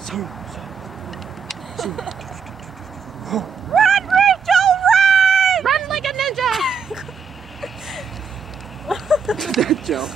Run, Rachel, run! Run like a ninja! Joe.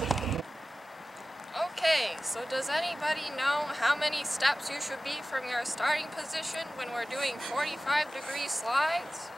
Okay, so does anybody know how many steps you should be from your starting position when we're doing 45 degree slides?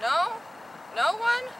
No? No one?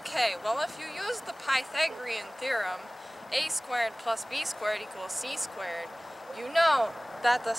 Okay, well if you use the Pythagorean theorem, a squared plus b squared equals c squared, you know that the,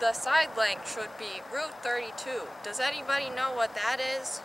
the side length should be root 32. Does anybody know what that is?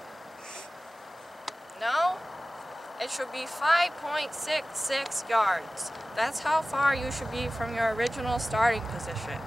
No? It should be 5.66 yards. That's how far you should be from your original starting position.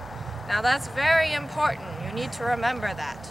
Now that's very important. You need to remember that.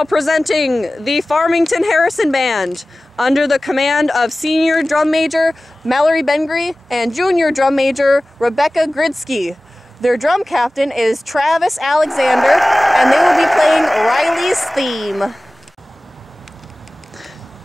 Now presenting the Farmington Harrison Band under the command of senior drum major Mallory Bengry and junior drum major Rebecca Gridsky. Their drum captain is Travis Alexander and they will be playing Riley's theme.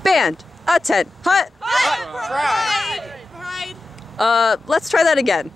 Band, attend, hut. Uh, let's try that again.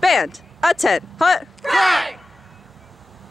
Band, attend, hut.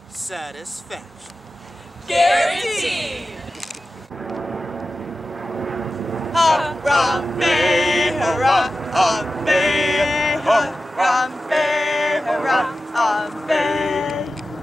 Satisfaction.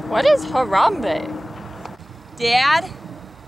What is Harambe? Dad?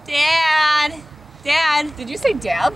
Dad? Dad? Did you say dad?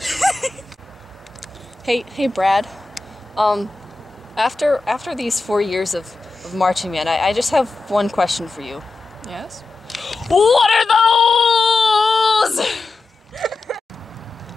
Hey, hey, Brad. Um, after after these four years of, of marching man, I, I just have one question for you. Yes? What are those?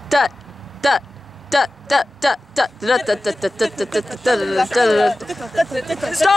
Dut, dut. Stop!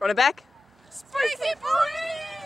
Run it back. Spicy boy!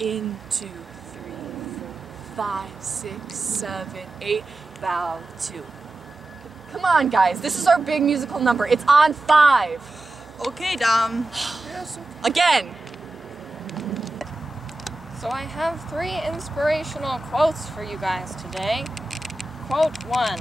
In two, three, four, five, six, seven, eight, bow two. Come on, guys. This is our big musical number. It's on five. Okay, Dom. Yes. Again. So I have three inspirational quotes for you guys today. Quote one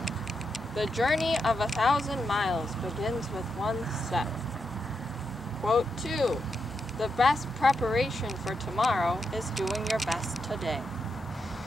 The journey of a thousand miles begins with one step. Quote two The best preparation for tomorrow is doing your best today.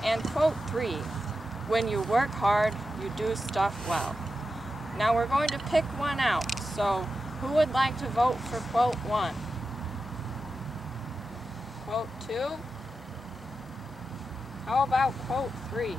And quote three When you work hard, you do stuff well. Now we're going to pick one out. So who would like to vote for quote one? Quote two? How about quote three?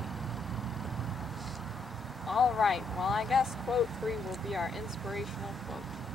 All right, well, I guess quote three will be our inspirational quote.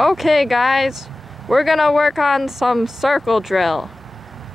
Okay, guys, we're gonna work on some circle drill.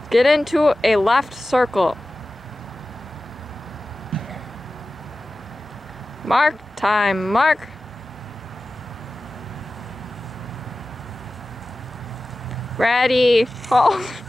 Get into a left circle. Mark time, mark. Ready. Oh.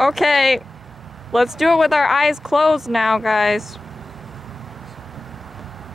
Okay. Let's do it with our eyes closed now, guys.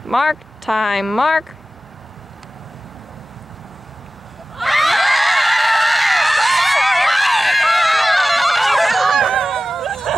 Mark time, mark.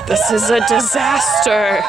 This is a disaster.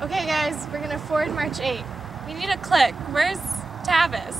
Okay, guys, we're gonna forward march eight. We need a click. Where's Tavis?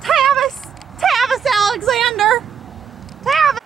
Tavis! Tavis Alexander! Tavis!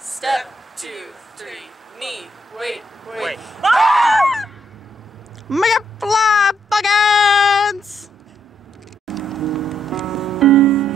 Step two, three, knee, wait, wait. Ah! Make fly buggins!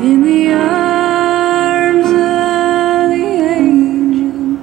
In the arms of the angel,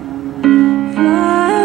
fly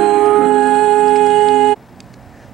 away.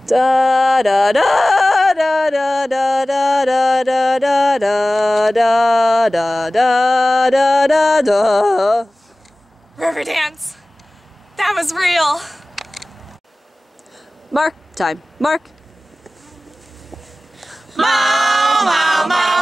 Da da da da da da da da da da da da da da da da. Riverdance. That was real. Mark, time. Mark. Mow, mow, mow, mow.